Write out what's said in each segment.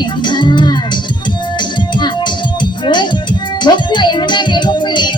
ก่งมากอะเฮ้ยบเสื้ยังได้เลยลูกผู้หญิง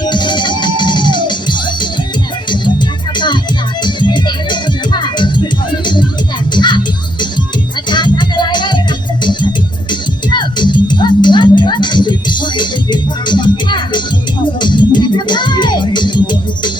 รัาลจากเด็นนั้นค่ะอะอาจารย์ทำอะรได้เออเออเออเอ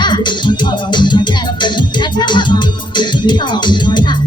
อะจัดจัดทำมาสองอะ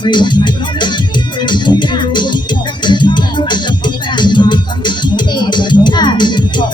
ไม่ไหวไม่ไห ส้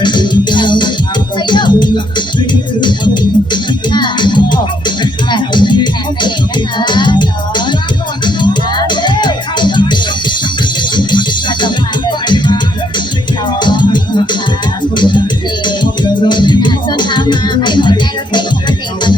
นเท้ามาให้หัวใจเราเต้นปกติ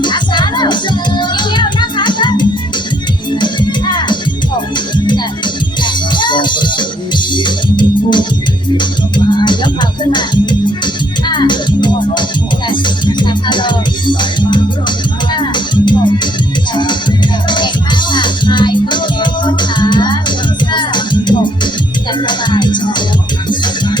เจ็ดสบาย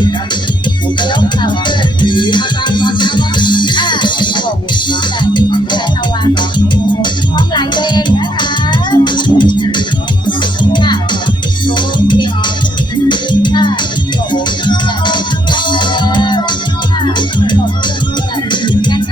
ยกเขาขึ้นห้าหกเจ็ดแปดเอาวางมองไหลตัวเองนะคะห้าหกเจ็ดห้าหกเจ็ด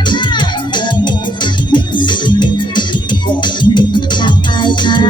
ตักปลายเท้า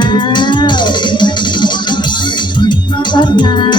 ต้น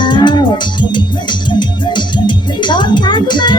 เท้อนเท้าขึ้นมา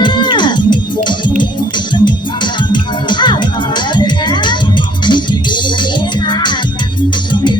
อ้าวขอแล้วนะวันนี้นะคะจะ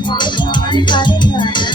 ขอได้เหนือน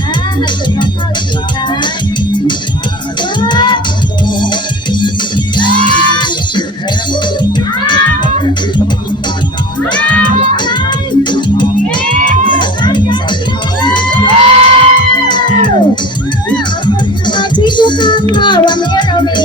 วันนี้เรามี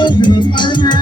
นะคะ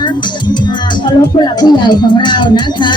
เอารพผู้หลักผู้ใหญ่ของเรานะคะ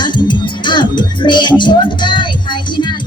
เปลี่ยนชุดได้ใครที่นั่น